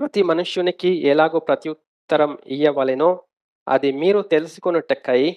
ప్రతి మనుష్యునికి ఎలాగో ప్రత్యుత్తరం ఇయ్యవలెనో అది మీరు తెలుసుకున్నట్టుకై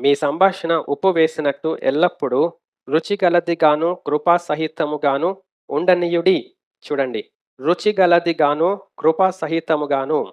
మీ సంభాషణ ఉప్పు వేసినట్టు ఎల్లప్పుడూ రుచిగలదిగాను కృపాసహితముగాను ఉండనీయుడి. చూడండి రుచిగలదిగాను కృపాసహితముగాను.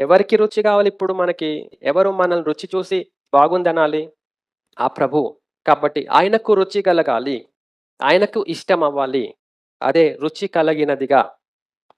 ఎవరికి రుచి కావాలి ఇప్పుడు మనకి? ఎవరు మనల్ని రుచి చూసి బాగుందనాలి? ఆ ప్రభు. కాబట్టి ఆయనకు రుచి కలగాలి. ఆయనకు ఇష్టం అవ్వాలి అదే రుచి కలిగినదిగా.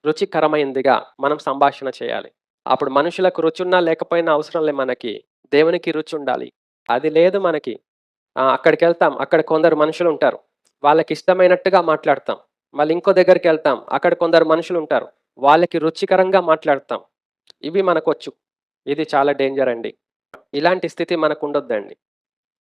రుచికరమైనదిగా మనం సంభాషణ చేయాలి. అప్పుడు మనుషులకు రుచి ఉన్నా లేకపోయినా అవసరం లే మనకి. దేవునికి రుచి ఉండాలి అది లేదు మనకి. అక్కడికి వెళ్తాం అక్కడ కొందరు మనుషులు ఉంటారు వాళ్ళకి ఇష్టమైనట్టుగా మాట్లాడతాం. మళ్ళీ ఇంకో దగ్గరికి వెళ్తాం అక్కడ కొందరు మనుషులు ఉంటారు వాళ్ళకి రుచికరంగా మాట్లాడతాం. ఇవి మనకొచ్చు. ఇది చాలా డేంజర్ అండి. ఇలాంటి స్థితి మనకు ఉండొద్దండి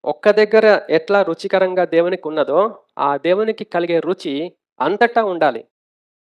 ఒక్క దగ్గర ఎట్లా రుచికరంగా దేవునికి ఉన్నదో ఆ దేవునికి కలిగే రుచి అంతటా ఉండాలి.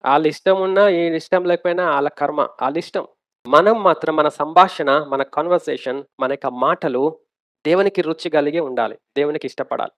వాళ్ళ ఇష్టం ఉన్నా ఏ ఇష్టం లేకపోయినా వాళ్ళ కర్మ వాళ్ళ ఇష్టం మనం మాత్రం మన సంభాషణ మన కాన్వర్సేషన్ మన యొక్క మాటలు దేవునికి రుచి కలిగి ఉండాలి. దేవునికి ఇష్టపడాలి.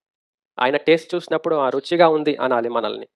ఆయన టేస్ట్ చూసినప్పుడు ఆ రుచిగా ఉంది అనాలి మనల్ని.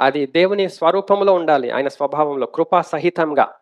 అది దేవుని స్వరూపంలో ఉండాలి ఆయన స్వభావంలో కృపా సహితంగా.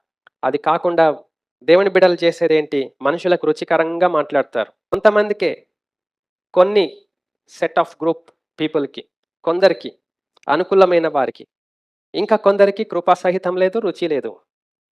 అది కాకుండా దేవుని బిడలు చేసేదేంటి మనుషులకు రుచికరంగా మాట్లాడతారు. కొంతమందికే కొన్ని సెట్ ఆఫ్ గ్రూప్ పీపుల్కి కొందరికి అనుకూలమైన వారికి ఇంకా కొందరికి కృపా సహితం లేదు రుచి లేదు.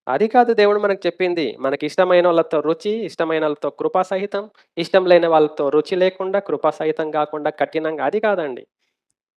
అది కాదు దేవుడు మనకు చెప్పింది. మనకి ఇష్టమైన వాళ్ళతో రుచి ఇష్టమైన వాళ్ళతో కృపా సహితం ఇష్టం లేని వాళ్ళతో రుచి లేకుండా కృపా సహితం కాకుండా కఠినంగా అది కాదండి.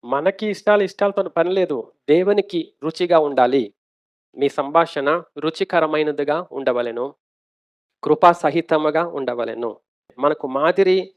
మనకి ఇష్టాలు ఇష్టాలతో పని లేదు. దేవునికి రుచిగా ఉండాలి. మీ సంభాషణ రుచికరమైనదిగా ఉండవలెను. కృపా సహితముగా ఉండవలెను. మనకు మాదిరి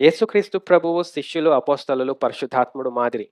యేసుక్రీస్తు ప్రభువు శిష్యులు అపోస్తలు పరిశుద్ధాత్ముడు మాదిరి.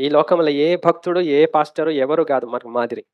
ఈ లోకంలో ఏ భక్తుడు ఏ పాస్టరు ఎవరు కాదు మనకు మాదిరి.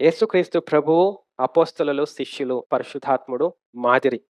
యేసుక్రీస్తు ప్రభువు అపోస్తలు శిష్యులు పరిశుద్ధాత్ముడు మాదిరి.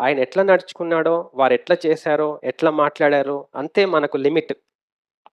ఆయన ఎట్లా నడుచుకున్నాడో వారు ఎట్లా చేశారో ఎట్లా మాట్లాడారో అంతే మనకు లిమిట్.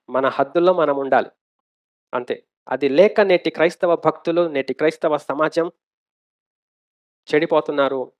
మన హద్దుల్లో మనం ఉండాలి. అంతే. అది లేక నేటి క్రైస్తవ భక్తులు నేటి క్రైస్తవ సమాజం చెడిపోతున్నారు.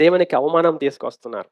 దేవునికి అవమానం తీసుకొస్తున్నారు.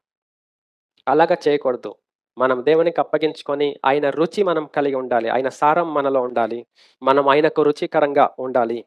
అలాగా చేయకూడదు. మనం దేవునికి అప్పగించుకొని ఆయన రుచి మనం కలిగి ఉండాలి. ఆయన సారం మనలో ఉండాలి. మనం ఆయనకు రుచికరంగా ఉండాలి.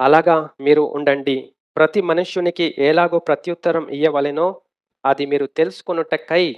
అలాగా మీరు ఉండండి. ప్రతి మనుష్యునికి ఎలాగో ప్రత్యుత్తరం ఇయ్యవలెనో అది మీరు తెలుసుకొనుటకై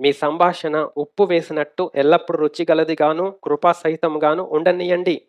మీ సంభాషణ ఉప్పు వేసినట్టు ఎల్లప్పుడూ రుచిగలదిగాను కృపా సహితంగాను ఉండనియండి.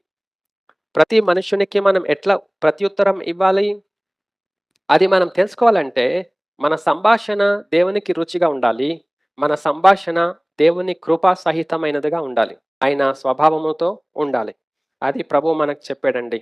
ప్రతి మనుషునికి మనం ఎట్లా ప్రత్యుత్తరం ఇవ్వాలి? అది మనం తెలుసుకోవాలంటే మన సంభాషణ దేవునికి రుచిగా ఉండాలి. మన సంభాషణ దేవుని కృపా సహితమైనదిగా ఉండాలి. ఆయన స్వభావముతో ఉండాలి. అది ప్రభు మనకు చెప్పాడండి.